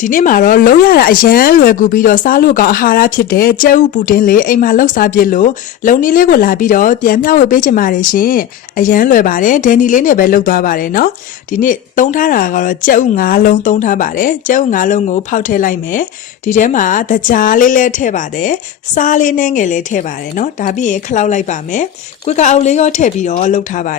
ဒီနေ့မှာတော့လုံးရတာအရန်လွယ်ကူပြီးတော့စားလို့ကောင်းအာဟာရဖြစ်တဲ့ကြက်ဥပူတင်းလေးအိမ်မှာလှုပ်စားပြစ်လို့လုံနီးလေးကိုလာပြီးတော့ပြန်မျှဝေပေးချင်ပါတယ်ရှင်။အရန်လွယ်ပါတယ်။ဒယ်နီလေးနဲ့ပဲလှုပ်သွားပါတယ်နော်။ဒီနေ့သုံးထားတာကတော့ကြက်ဥ၅လုံးသုံးထားပါတယ်။ကြက်ဥ၅လုံးကိုဖောက်ထည့်လိုက်မယ်။ဒီထဲမှာသကြားလေးလည်းထည့်ပါတယ်။စားလေးနဲ့ငယ်လည်းထည့်ပါတယ်နော်။ဒါပြီးရင်ခလောက်လိုက်ပါမယ်။ကွေကာအုပ်လေးရောထည့်ပြီးတော့လှုပ်ထားပါ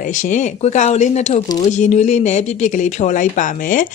တယ်ရှင်။ကွေကာအုပ်လေးနှစ်ထုပ်ကိုရေနွေးလေးနဲ့ပြစ်ပြစ်ကလေးဖြော်လိုက်ပါမယ်။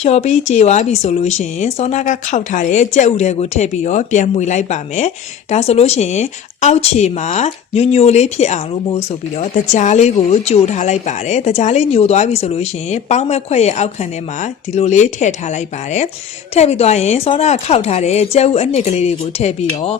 ဖြော်ပြီးကြေသွားပြီဆိုလို့ရှိရင်စောနာကခောက်ထားတဲ့ကြက်ဥတွေကိုထည့်ပြီးတော့ပြန်မှွေလိုက်ပါမယ်။ဒါဆိုလို့ရှိရင်အောက်ခြေမှာညိုညိုလေးဖြစ်အောင်လို့မို့ဆိုပြီးတော့တကြားလေးကိုကြိုထားလိုက်ပါတယ်။တကြားလေးညိုသွားပြီဆိုလို့ရှိရင်ပေါင်းမဲ့ခွက်ရဲ့အောက်ခံထဲမှာဒီလိုလေးထည့်ထားလိုက်ပါတယ်။ထည့်ပြီးသွားရင်စောနာကခောက်ထားတဲ့ကြက်ဥအနှစ်ကလေးတွေကိုထည့်ပြီးတော့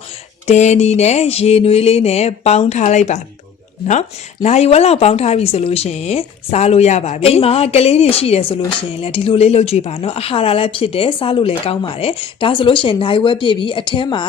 ဒဲနီနဲ့ရေနွေးလေးနဲ့ပေါင်းထားလိုက်ပါ နော်နိုင်ဝက်လောက်ပေါင်းထားပြီဆိုလို့ရှိရင်စားလို့ရပါပြီအိမ်မှာကလေးတွေရှိတယ်ဆိုလို့ရှိရင်လည်းဒီလိုလေးလုပ်ကြည့်ပါနော်အာဟာရလည်းဖြစ်တယ်စားလို့လည်းကောင်းပါတယ်ဒါဆိုလို့ရှိရင်နိုင်ဝက်ပြည့်ပြီးအထဲမှာ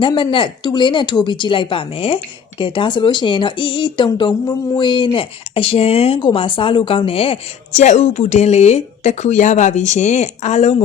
နက်မနက်တူလေးနဲ့ထိုးပြီးကြည့်လိုက်ပါမယ်ကဲဒါဆိုလို့ရှိရင်တော့အီအီတုံတုံမွမွေးနဲ့အရန်ကိုမှစားလို့ကောင်းတဲ့ကြက်ဥပူတင်းလေးတစ်ခုရပါပြီရှင်အားလုံး